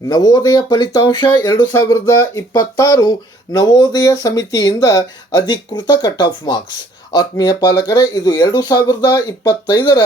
ನವೋದಯ ಫಲಿತಾಂಶ ಎರಡು ಸಾವಿರದ ಇಪ್ಪತ್ತಾರು ನವೋದಯ ಸಮಿತಿಯಿಂದ ಅಧಿಕೃತ ಕಟ್ ಆಫ್ ಮಾರ್ಕ್ಸ್ ಆತ್ಮೀಯ ಪಾಲಕರೇ, ಇದು ಎರಡು ಸಾವಿರದ ಇಪ್ಪತ್ತೈದರ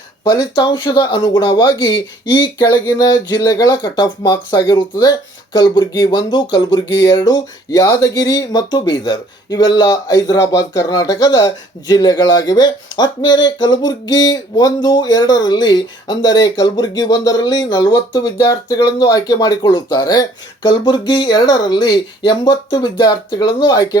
ಫಲಿತಾಂಶದ ಅನುಗುಣವಾಗಿ ಈ ಕೆಳಗಿನ ಜಿಲ್ಲೆಗಳ ಕಟ್ ಆಫ್ ಮಾರ್ಕ್ಸ್ ಆಗಿರುತ್ತದೆ. ಕಲಬುರಗಿ ಒಂದು, ಕಲಬುರಗಿ ಎರಡು, ಯಾದಗಿರಿ ಮತ್ತು ಬೀದರ್. ಇವೆಲ್ಲ ಹೈದರಾಬಾದ್, ಕರ್ನಾಟಕದ ಜಿಲ್ಲೆಗಳಾಗಿವೆ. ಆತ್ಮೇಲೆ ಕಲಬುರಗಿ ಒಂದು, ಎರಡರಲ್ಲಿ, ಅಂದರೆ ಕಲಬುರಗಿ ಒಂದರಲ್ಲಿ ನಲವತ್ತು ವಿದ್ಯಾರ್ಥಿಗಳನ್ನು ಆಯ್ಕೆ ಮಾಡಿಕೊಳ್ಳುತ್ತಾರೆ. ಕಲಬುರಗಿ ಎರಡರಲ್ಲಿ ಎಂಬತ್ತು ವಿದ್ಯಾರ್ಥಿಗಳನ್ನು ಆಯ್ಕೆ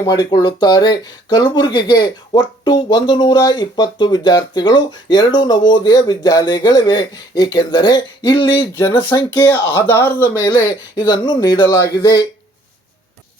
ಮಾಡಿಕೊಳ್ಳುತ್ತಾರೆ. ಕಲಬುರಗಿಗೆ ಒಟ್ಟು ಒಂದು ನೂರ ಇಪ್ಪತ್ತು ವಿದ್ಯಾರ್ಥಿಗಳು, ಎರಡು ನವೋದಯ ವಿದ್ಯಾಲಯಗಳಿವೆ ಏಕೆಂದರೆ ಇಲ್ಲಿ ಜನಸಂಖ್ಯೆಯ ಆಧಾರದ ಮೇಲೆ ಇದನ್ನು ನೀಡಲಾಗಿದೆ.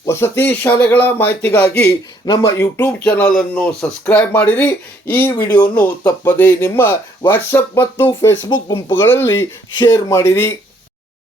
ವಸತಿ ಶಾಲೆಗಳ ಮಾಹಿತಿಗಾಗಿ ನಮ್ಮ ಯೂಟ್ಯೂಬ್ ಚಾನಲನ್ನು ಸಬ್ಸ್ಕ್ರೈಬ್ ಮಾಡಿರಿ. ಈ ವಿಡಿಯೋವನ್ನು ತಪ್ಪದೇ ನಿಮ್ಮ ವಾಟ್ಸಪ್ ಮತ್ತು ಫೇಸ್ಬುಕ್ ಗುಂಪುಗಳಲ್ಲಿ ಶೇರ್ ಮಾಡಿರಿ.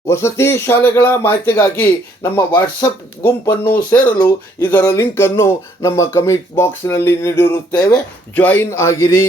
ವಸತಿ ಶಾಲೆಗಳ ಮಾಹಿತಿಗಾಗಿ ನಮ್ಮ ವಾಟ್ಸಪ್ ಗುಂಪನ್ನು ಸೇರಲು ಇದರ ಲಿಂಕನ್ನು ನಮ್ಮ ಕಮೆಂಟ್ ಬಾಕ್ಸ್ನಲ್ಲಿ ನೀಡಿರುತ್ತೇವೆ. ಜಾಯಿನ್ ಆಗಿರಿ.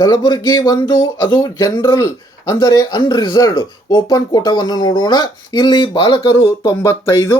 ಕಲಬುರಗಿ ಒಂದು, ಅದು ಜನರಲ್ ಅಂದರೆ ಅನ್ರಿಸರ್ವ್ಡ್ ಓಪನ್ ಕೋಟವನ್ನು ನೋಡೋಣ. ಇಲ್ಲಿ ಬಾಲಕರು ತೊಂಬತ್ತೈದು,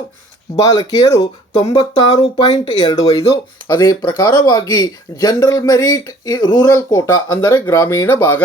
ಬಾಲಕಿಯರು ತೊಂಬತ್ತಾರು ಪಾಯಿಂಟ್ ಎರಡು ಐದು. ಅದೇ ಪ್ರಕಾರವಾಗಿ ಜನರಲ್ ಮೆರಿಟ್ ರೂರಲ್ ಕೋಟ ಅಂದರೆ ಗ್ರಾಮೀಣ ಭಾಗ.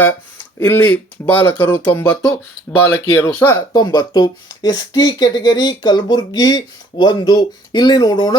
ಇಲ್ಲಿ ಬಾಲಕರು ತೊಂಬತ್ತು, ಬಾಲಕಿಯರು ಸಹ ತೊಂಬತ್ತು. ಎಸ್ ಟಿ ಕೆಟಗರಿ ಕಲಬುರ್ಗಿ ಒಂದು. ಇಲ್ಲಿ ನೋಡೋಣ,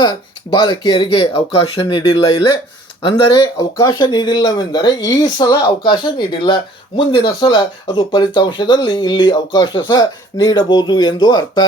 ಬಾಲಕಿಯರಿಗೆ ಅವಕಾಶ ನೀಡಿಲ್ಲ ಇಲ್ಲೇ. ಅಂದರೆ ಅವಕಾಶ ನೀಡಿಲ್ಲವೆಂದರೆ ಈ ಸಲ ಅವಕಾಶ ನೀಡಿಲ್ಲ. ಮುಂದಿನ ಸಲ ಅದು ಫಲಿತಾಂಶದಲ್ಲಿ ಇಲ್ಲಿ ಅವಕಾಶ ಸಹ ನೀಡಬಹುದು ಎಂದು ಅರ್ಥ.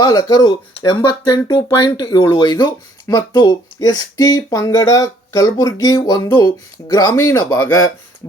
ಬಾಲಕರು ಎಂಬತ್ತೆಂಟು ಪಾಯಿಂಟ್ ಏಳು ಐದು ಮತ್ತು ಎಸ್ ಟಿ ಪಂಗಡ ಕಲಬುರ್ಗಿ ಒಂದು ಗ್ರಾಮೀಣ ಭಾಗ.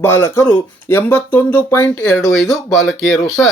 ಬಾಲಕರು ಎಂಬತ್ತೊಂದು ಪಾಯಿಂಟ್ ಎರಡು ಐದು, ಬಾಲಕಿಯರು ಸಹ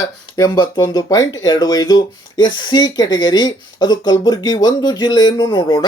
ಎಂಬತ್ತೊಂದು ಪಾಯಿಂಟ್ ಎರಡು ಐದು. ಎಸ್ ಸಿ ಕೆಟಗರಿ ಅದು ಕಲಬುರ್ಗಿ ಒಂದು ಜಿಲ್ಲೆಯನ್ನು ನೋಡೋಣ.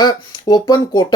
ಓಪನ್ ಕೋಟ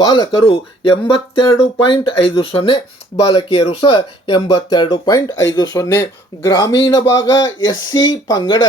ಬಾಲಕರು ಎಂಬತ್ತೆರಡು ಪಾಯಿಂಟ್ ಐದು ಸೊನ್ನೆ, ಬಾಲಕಿಯರು ಸಹ ಎಂಬತ್ತೆರಡು ಪಾಯಿಂಟ್ ಐದು ಸೊನ್ನೆ. ಗ್ರಾಮೀಣ ಭಾಗ, ಎಸ್ ಸಿ ಪಂಗಡ,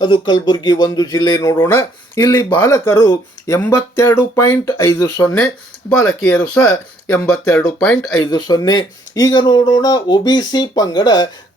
ಅದು ಕಲಬುರಗಿ ಒಂದು ಜಿಲ್ಲೆ ನೋಡೋಣ. ಇಲ್ಲಿ ಬಾಲಕರು ಎಂಬತ್ತೆರಡು ಪಾಯಿಂಟ್ ಐದು ಸೊನ್ನೆ, ಬಾಲಕಿಯರು ಸಹ ಎಂಬತ್ತೆರಡು ಪಾಯಿಂಟ್ ಐದು ಸೊನ್ನೆ. ಈಗ ನೋಡೋಣ ಒ ಬಿ ಸಿ ಪಂಗಡ,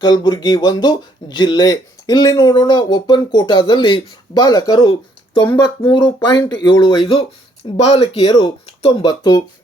ಕಲಬುರಗಿ ಒಂದು ಜಿಲ್ಲೆ. ಇಲ್ಲಿ ನೋಡೋಣ ಓಪನ್ ಕೋಟಾದಲ್ಲಿ ಬಾಲಕರು ತೊಂಬತ್ತ್ಮೂರು ಪಾಯಿಂಟ್ ಏಳು ಐದು ಬಾಲಕಿಯರು ತೊಂಬತ್ತು.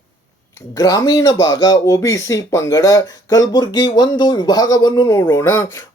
ಗ್ರಾಮೀಣ ಭಾಗ ಒ ಬಿ ಸಿ ಪಂಗಡ, ಕಲಬುರ್ಗಿ ಒಂದು ವಿಭಾಗವನ್ನು ನೋಡೋಣ.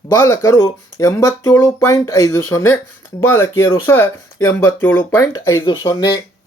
ಬಾಲಕರು ಎಂಬತ್ತೇಳು ಪಾಯಿಂಟ್ ಐದು ಸೊನ್ನೆ, ಬಾಲಕಿಯರು ಸಹ ಎಂಬತ್ತೇಳು ಪಾಯಿಂಟ್ ಐದು ಸೊನ್ನೆ.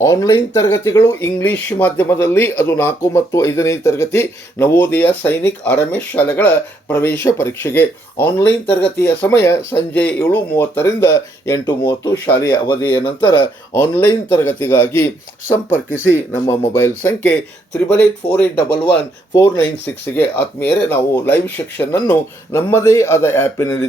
ಆನ್ಲೈನ್ ತರಗತಿಗಳು ಇಂಗ್ಲಿಷ್ ಮಾಧ್ಯಮದಲ್ಲಿ ಅದು ನಾಲ್ಕು ಮತ್ತು ಐದನೇ ತರಗತಿ Navodaya Sainik R M S ಶಾಲೆಗಳ ಪ್ರವೇಶ ಪರೀಕ್ಷೆಗೆ. ಆನ್ಲೈನ್ ತರಗತಿಯ ಸಮಯ ಸಂಜೆ ಏಳು ಮೂವತ್ತರಿಂದ ಎಂಟು ಮೂವತ್ತು ಶಾಲೆಯ ಅವಧಿಯ ನಂತರ ಆನ್ಲೈನ್ ತರಗತಿಗಾಗಿ ಸಂಪರ್ಕಿಸಿ. ನಮ್ಮ ಮೊಬೈಲ್ ಸಂಖ್ಯೆ triple eight four eight double one four nine ಸಿಕ್ಸ್ಗೆ ಆತ್ಮೀಯರೇ, ನಾವು ಲೈವ್ ಸೆಕ್ಷನನ್ನು ನಮ್ಮದೇ ಆದ ಆ್ಯಪಿನಲ್ಲಿ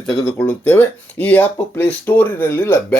ತೆಗೆದುಕೊಳ್ಳುತ್ತೇವೆ. ಈ ಆ್ಯಪ್ ಪ್ಲೇಸ್ಟೋರಿನಲ್ಲಿ ಲಭ್ಯ.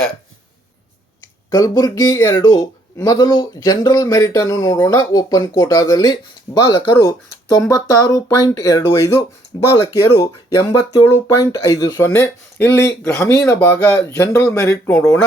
ಕಲಬುರ್ಗಿ ಎರಡು ಮೊದಲು ಜನರಲ್ ಮೆರಿಟನ್ನು ನೋಡೋಣ. ಓಪನ್ ಕೋಟಾದಲ್ಲಿ ಬಾಲಕರು ತೊಂಬತ್ತಾರು ಪಾಯಿಂಟ್ ಎರಡು ಐದು, ಬಾಲಕಿಯರು ಎಂಬತ್ತೇಳು ಪಾಯಿಂಟ್ ಐದು ಸೊನ್ನೆ. ಇಲ್ಲಿ ಗ್ರಾಮೀಣ ಭಾಗ ಜನರಲ್ ಮೆರಿಟ್ ನೋಡೋಣ.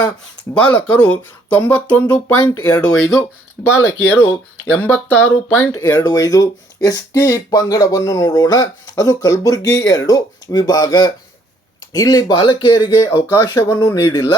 ಬಾಲಕರು ತೊಂಬತ್ತೊಂದು ಪಾಯಿಂಟ್ ಎರಡು ಐದು, ಬಾಲಕಿಯರು ಎಂಬತ್ತಾರು ಪಾಯಿಂಟ್ ಎರಡು ಐದು. ಎಸ್ ಟಿ ಪಂಗಡವನ್ನು ನೋಡೋಣ. ಅದು ಕಲಬುರ್ಗಿ ಎರಡು ವಿಭಾಗ. ಇಲ್ಲಿ ಬಾಲಕಿಯರಿಗೆ ಅವಕಾಶವನ್ನು ನೀಡಿಲ್ಲ.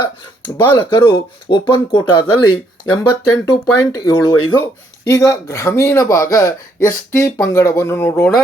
ಬಾಲಕರು ಓಪನ್ ಕೋಟಾದಲ್ಲಿ ಎಂಬತ್ತೆಂಟು ಪಾಯಿಂಟ್ ಏಳು ಐದು. ಈಗ ಗ್ರಾಮೀಣ ಭಾಗ ಎಸ್ ಟಿ ಪಂಗಡವನ್ನು ನೋಡೋಣ.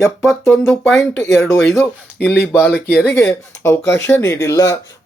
ಎಪ್ಪತ್ತೊಂದು ಪಾಯಿಂಟ್ ಎರಡು ಐದು. ಇಲ್ಲಿ ಬಾಲಕಿಯರಿಗೆ ಅವಕಾಶ ನೀಡಿಲ್ಲ.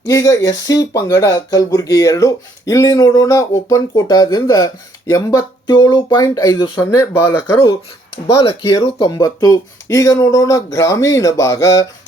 ಈಗ ಎಸ್ ಸಿ ಪಂಗಡ ಕಲಬುರಗಿ ಎರಡು. ಇಲ್ಲಿ ನೋಡೋಣ ಓಪನ್ ಕೋಟಾದಿಂದ ಎಂಬತ್ತೇಳು ಪಾಯಿಂಟ್ ಐದು ಸೊನ್ನೆ ಬಾಲಕರು ಬಾಲಕಿಯರು ತೊಂಬತ್ತು. ಈಗ ನೋಡೋಣ ಗ್ರಾಮೀಣ ಭಾಗ.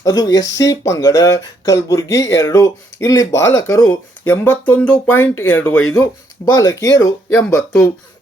ಅದು ಎಸ್ ಸಿ ಪಂಗಡ, ಕಲಬುರ್ಗಿ ಎರಡು. ಇಲ್ಲಿ ಬಾಲಕರು ಎಂಬತ್ತೊಂದು ಪಾಯಿಂಟ್ ಎರಡು ಐದು, ಬಾಲಕಿಯರು ಎಂಬತ್ತು.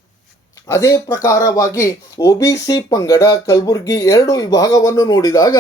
ಅದೇ ಪ್ರಕಾರವಾಗಿ ಒ ಬಿ ಸಿ ಪಂಗಡ, ಕಲಬುರ್ಗಿ ಎರಡು ವಿಭಾಗವನ್ನು ನೋಡಿದಾಗ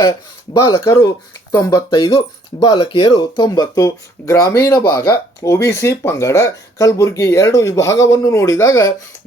ಬಾಲಕರು ತೊಂಬತ್ತೈದು, ಬಾಲಕಿಯರು ತೊಂಬತ್ತು. ಗ್ರಾಮೀಣ ಭಾಗ ಒ ಬಿ ಸಿ ಪಂಗಡ, ಕಲಬುರ್ಗಿ ಎರಡು ವಿಭಾಗವನ್ನು ನೋಡಿದಾಗ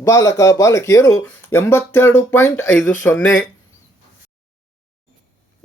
ಬಾಲಕ, ಬಾಲಕಿಯರು ಎಂಬತ್ತೆರಡು ಪಾಯಿಂಟ್ ಐದು ಸೊನ್ನೆ.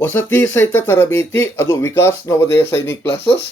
ವಸತಿ ಸಹಿತ ತರಬೇತಿ, ಅದು ವಿಕಾಸ್ ನವೋದಯ ಸೈನಿಕ್ ಕ್ಲಾಸಸ್.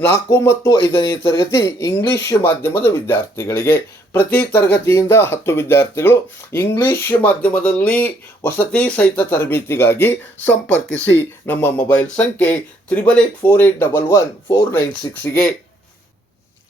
ನಾಲ್ಕು ಮತ್ತು ಐದನೇ ತರಗತಿ ಇಂಗ್ಲಿಷ್ ಮಾಧ್ಯಮದ ವಿದ್ಯಾರ್ಥಿಗಳಿಗೆ. ಪ್ರತಿ ತರಗತಿಯಿಂದ ಹತ್ತು ವಿದ್ಯಾರ್ಥಿಗಳು ಇಂಗ್ಲಿಷ್ ಮಾಧ್ಯಮದಲ್ಲಿ ವಸತಿ ಸಹಿತ ತರಬೇತಿಗಾಗಿ ಸಂಪರ್ಕಿಸಿ ನಮ್ಮ ಮೊಬೈಲ್ ಸಂಖ್ಯೆ triple eight four eight double one four nine ಸಿಕ್ಸ್ಗೆ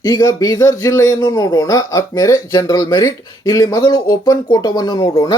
ಈಗ ಬೀದರ್ ಜಿಲ್ಲೆಯನ್ನು ನೋಡೋಣ. ಆತ್ಮೇರೆ ಜನರಲ್ ಮೆರಿಟ್. ಇಲ್ಲಿ ಮೊದಲು ಓಪನ್ ಕೋಟವನ್ನು ನೋಡೋಣ.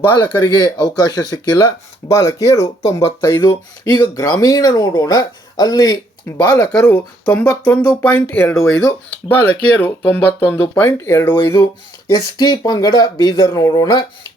ಬಾಲಕರಿಗೆ ಅವಕಾಶ ಸಿಕ್ಕಿಲ್ಲ. ಬಾಲಕಿಯರು ತೊಂಬತ್ತೈದು. ಈಗ ಗ್ರಾಮೀಣ ನೋಡೋಣ. ಅಲ್ಲಿ ಬಾಲಕರು ತೊಂಬತ್ತೊಂದು ಪಾಯಿಂಟ್ ಎರಡು ಐದು, ಬಾಲಕಿಯರು ತೊಂಬತ್ತೊಂದು ಪಾಯಿಂಟ್ ಎರಡು ಐದು. ಎಸ್ ಟಿ ಪಂಗಡ ಬೀದರ್ ನೋಡೋಣ.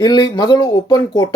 ಇಲ್ಲಿ ಮೊದಲು ಓಪನ್ ಕೋಟ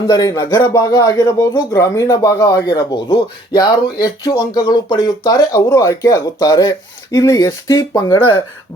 ಅಂದರೆ ನಗರ ಭಾಗ ಆಗಿರಬಹುದು, ಗ್ರಾಮೀಣ ಭಾಗ ಆಗಿರಬಹುದು. ಯಾರು ಹೆಚ್ಚು ಅಂಕಗಳು ಪಡೆಯುತ್ತಾರೆ ಅವರು ಆಯ್ಕೆ ಆಗುತ್ತಾರೆ. ಇಲ್ಲಿ ಎಸ್ ಟಿ ಪಂಗಡ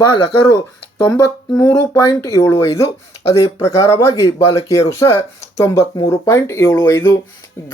ಬಾಲಕರು ತೊಂಬತ್ತ್ಮೂರು ಪಾಯಿಂಟ್ ಏಳು ಐದು, ಅದೇ ಪ್ರಕಾರವಾಗಿ ಬಾಲಕಿಯರು ಸಹ ತೊಂಬತ್ತ್ಮೂರು ಪಾಯಿಂಟ್ ಏಳು ಐದು.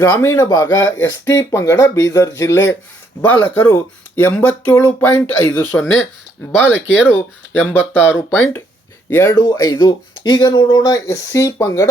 ಗ್ರಾಮೀಣ ಭಾಗ ಎಸ್ ಟಿ ಪಂಗಡ ಬೀದರ್ ಜಿಲ್ಲೆ. ಬಾಲಕರು ಎಂಬತ್ತೇಳು ಪಾಯಿಂಟ್ ಐದು ಸೊನ್ನೆ, ಬಾಲಕಿಯರು ಎಂಬತ್ತಾರು ಪಾಯಿಂಟ್ ಎರಡು ಐದು. ಈಗ ನೋಡೋಣ ಎಸ್ ಸಿ ಪಂಗಡ,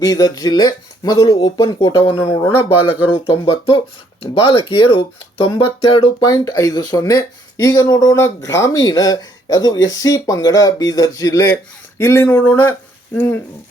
ಬೀದರ್ ಜಿಲ್ಲೆ. ಮೊದಲು ಓಪನ್ ಕೋಟವನ್ನು ನೋಡೋಣ. ಬಾಲಕರು ತೊಂಬತ್ತು, ಬಾಲಕಿಯರು ತೊಂಬತ್ತೆರಡು ಪಾಯಿಂಟ್ ಐದು ಸೊನ್ನೆ. ಈಗ ನೋಡೋಣ ಗ್ರಾಮೀಣ, ಅದು ಎಸ್ ಸಿ ಪಂಗಡ, ಬೀದರ್ ಜಿಲ್ಲೆ. ಇಲ್ಲಿ ನೋಡೋಣ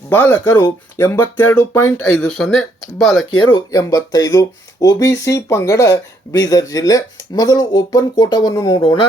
ಬಾಲಕರು ಎಂಬತ್ತೆರಡು ಪಾಯಿಂಟ್ ಐದು ಸೊನ್ನೆ, ಬಾಲಕಿಯರು ಎಂಬತ್ತೈದು. ಒ ಬಿ ಸಿ ಪಂಗಡ, ಬೀದರ್ ಜಿಲ್ಲೆ. ಮೊದಲು ಓಪನ್ ಕೋಟವನ್ನು ನೋಡೋಣ.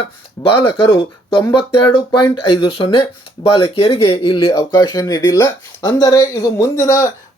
ಬಾಲಕರು ತೊಂಬತ್ತೆರಡು ಪಾಯಿಂಟ್ ಐದು ಸೊನ್ನೆ, ಬಾಲಕಿಯರಿಗೆ ಇಲ್ಲಿ ಅವಕಾಶ ನೀಡಿಲ್ಲ. ಅಂದರೆ ಇದು ಮುಂದಿನ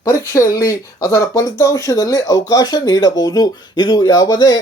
ಪರೀಕ್ಷೆಯಲ್ಲಿ ಅದರ ಫಲಿತಾಂಶದಲ್ಲಿ ಅವಕಾಶ ನೀಡಬಹುದು. ಇದು ಯಾವುದೇ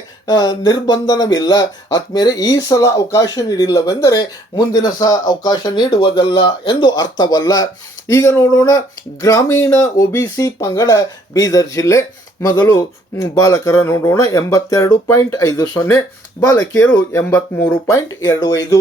ನಿರ್ಬಂಧನವಿಲ್ಲ. ಆದ್ಮೇಲೆ ಈ ಸಲ ಅವಕಾಶ ನೀಡಿಲ್ಲವೆಂದರೆ ಮುಂದಿನ ಸಹ ಅವಕಾಶ ನೀಡುವುದಲ್ಲ ಎಂದು ಅರ್ಥವಲ್ಲ. ಈಗ ನೋಡೋಣ. ಗ್ರಾಮೀಣ ಒ ಬಿ ಸಿ ಪಂಗಡ, ಬೀದರ್ ಜಿಲ್ಲೆ. ಮೊದಲು ಬಾಲಕರ ನೋಡೋಣ. ಎಂಬತ್ತೆರಡು ಪಾಯಿಂಟ್ ಐದು ಸೊನ್ನೆ, ಬಾಲಕಿಯರು ಎಂಬತ್ತ್ಮೂರು ಪಾಯಿಂಟ್ ಎರಡು ಐದು.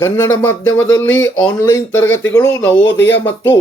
ಕನ್ನಡ ಮಾಧ್ಯಮದಲ್ಲಿ ಆನ್ಲೈನ್ ತರಗತಿಗಳು ನವೋದಯ ಮತ್ತು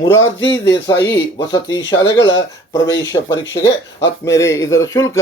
ಮುರಾರ್ಜಿ ದೇಸಾಯಿ ವಸತಿ ಶಾಲೆಗಳ ಪ್ರವೇಶ ಪರೀಕ್ಷೆಗೆ ಆತ್ಮೇರೆ ಇದರ ಶುಲ್ಕ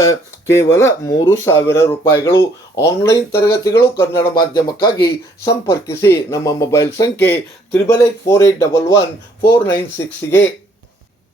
ಕೇವಲ ಮೂರು ಸಾವಿರ ರೂಪಾಯಿಗಳು. ಆನ್ಲೈನ್ ತರಗತಿಗಳು ಕನ್ನಡ ಮಾಧ್ಯಮಕ್ಕಾಗಿ ಸಂಪರ್ಕಿಸಿ ನಮ್ಮ ಮೊಬೈಲ್ ಸಂಖ್ಯೆ triple eight four eight double one four nine ಸಿಕ್ಸ್ಗೆ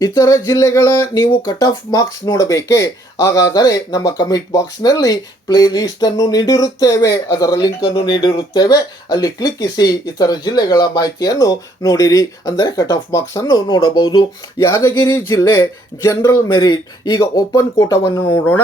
ಇತರ ಜಿಲ್ಲೆಗಳ ನೀವು ಕಟ್ ಆಫ್ ಮಾರ್ಕ್ಸ್ ನೋಡಬೇಕೇ? ಹಾಗಾದರೆ ನಮ್ಮ ಕಮೆಂಟ್ ಬಾಕ್ಸ್ನಲ್ಲಿ ಪ್ಲೇ ಲೀಸ್ಟನ್ನು ನೀಡಿರುತ್ತೇವೆ, ಅದರ ಲಿಂಕನ್ನು ನೀಡಿರುತ್ತೇವೆ. ಅಲ್ಲಿ ಕ್ಲಿಕ್ಕಿಸಿ ಇತರ ಜಿಲ್ಲೆಗಳ ಮಾಹಿತಿಯನ್ನು ನೋಡಿರಿ. ಅಂದರೆ ಕಟ್ ಆಫ್ ಮಾರ್ಕ್ಸನ್ನು ನೋಡಬಹುದು. ಯಾದಗಿರಿ ಜಿಲ್ಲೆ ಜನರಲ್ ಮೆರಿಟ್ ಈಗ ಓಪನ್ ಕೋಟವನ್ನು ನೋಡೋಣ.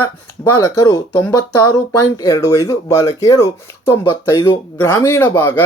ಬಾಲಕರು ತೊಂಬತ್ತಾರು ಪಾಯಿಂಟ್ ಎರಡು ಐದು, ಬಾಲಕಿಯರು ತೊಂಬತ್ತೈದು. ಗ್ರಾಮೀಣ ಭಾಗ,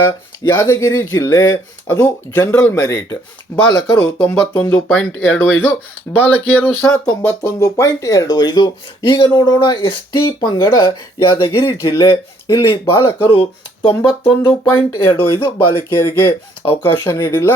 ಯಾದಗಿರಿ ಜಿಲ್ಲೆ, ಅದು ಜನರಲ್ ಮೆರಿಟ್ ಬಾಲಕರು ತೊಂಬತ್ತೊಂದು ಪಾಯಿಂಟ್ ಎರಡು ಐದು, ಬಾಲಕಿಯರು ಸಹ ತೊಂಬತ್ತೊಂದು ಪಾಯಿಂಟ್ ಎರಡು ಐದು. ಈಗ ನೋಡೋಣ ಎಸ್ ಟಿ ಪಂಗಡ, ಯಾದಗಿರಿ ಜಿಲ್ಲೆ. ಇಲ್ಲಿ ಬಾಲಕರು ತೊಂಬತ್ತೊಂದು ಪಾಯಿಂಟ್ ಎರಡು ಐದು ಬಾಲಕಿಯರಿಗೆ ಅವಕಾಶ ನೀಡಿಲ್ಲ.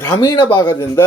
ಗ್ರಾಮೀಣ ಭಾಗದಿಂದ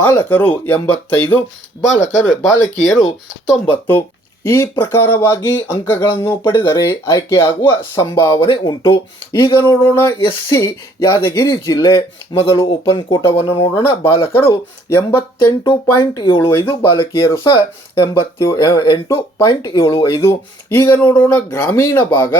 ಬಾಲಕರು ಎಂಬತ್ತೈದು, ಬಾಲಕರು, ಬಾಲಕಿಯರು ತೊಂಬತ್ತು. ಈ ಪ್ರಕಾರವಾಗಿ ಅಂಕಗಳನ್ನು ಪಡೆದರೆ ಆಯ್ಕೆಯಾಗುವ ಸಂಭಾವನೆ ಉಂಟು. ಈಗ ನೋಡೋಣ ಎಸ್ ಸಿ ಯಾದಗಿರಿ ಜಿಲ್ಲೆ. ಮೊದಲು ಓಪನ್ ಕೋಟವನ್ನು ನೋಡೋಣ. ಬಾಲಕರು ಎಂಬತ್ತೆಂಟು ಪಾಯಿಂಟ್ ಏಳು ಐದು, ಬಾಲಕಿಯರು ಸಹ ಎಂಬತ್ತು ಎಂಟು ಪಾಯಿಂಟ್ ಏಳು ಐದು. ಈಗ ನೋಡೋಣ ಗ್ರಾಮೀಣ ಭಾಗ.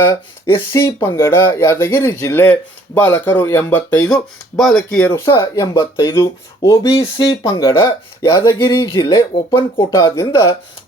ಎಸ್ ಸಿ ಪಂಗಡ, ಯಾದಗಿರಿ ಜಿಲ್ಲೆ. ಬಾಲಕರು ಎಂಬತ್ತೈದು, ಬಾಲಕಿಯರು ಸಹ ಎಂಬತ್ತೈದು. ಒ ಬಿ ಸಿ ಪಂಗಡ, ಯಾದಗಿರಿ ಜಿಲ್ಲೆ ಓಪನ್ ಕೋಟಾದಿಂದ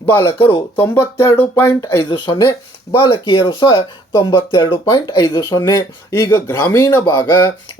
ಬಾಲಕರು ತೊಂಬತ್ತೆರಡು ಪಾಯಿಂಟ್ ಐದು ಸೊನ್ನೆ, ಬಾಲಕಿಯರು ಸಹ ತೊಂಬತ್ತೆರಡು ಪಾಯಿಂಟ್ ಐದು ಸೊನ್ನೆ. ಈಗ ಗ್ರಾಮೀಣ ಭಾಗ,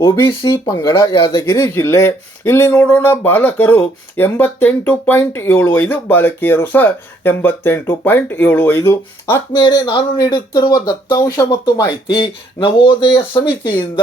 ಒ ಬಿ ಸಿ ಪಂಗಡ, ಯಾದಗಿರಿ ಜಿಲ್ಲೆ. ಇಲ್ಲಿ ನೋಡೋಣ ಬಾಲಕರು ಎಂಬತ್ತೆಂಟು ಪಾಯಿಂಟ್ ಏಳು ಐದು, ಬಾಲಕಿಯರು ಸಹ ಎಂಬತ್ತೆಂಟು ಪಾಯಿಂಟ್ ಏಳು ಐದು. ಆತ್ಮೀಯರೇ, ನಾನು ನೀಡುತ್ತಿರುವ ದತ್ತಾಂಶ ಮತ್ತು ಮಾಹಿತಿ ನವೋದಯ ಸಮಿತಿಯಿಂದ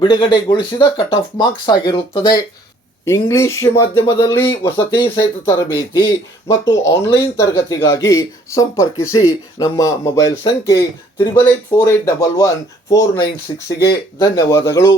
ಬಿಡುಗಡೆಗೊಳಿಸಿದ ಕಟ್ ಆಫ್ ಮಾರ್ಕ್ಸ್ ಆಗಿರುತ್ತದೆ. ಇಂಗ್ಲಿಷ್ ಮಾಧ್ಯಮದಲ್ಲಿ ವಸತಿ ಸಹಿತ ತರಬೇತಿ ಮತ್ತು ಆನ್ಲೈನ್ ತರಗತಿಗಾಗಿ ಸಂಪರ್ಕಿಸಿ ನಮ್ಮ ಮೊಬೈಲ್ ಸಂಖ್ಯೆ triple eight four eight double one four nine ಸಿಕ್ಸ್ಗೆ ಧನ್ಯವಾದಗಳು.